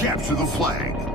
Capture the flag.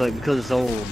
Like because it's old.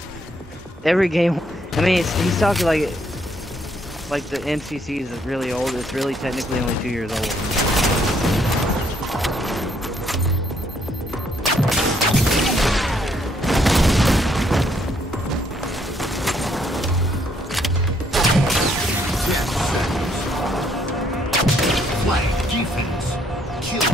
Every game, I mean, he's talking like like the MCC is really old. It's really technically only two years old.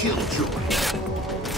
killjoy.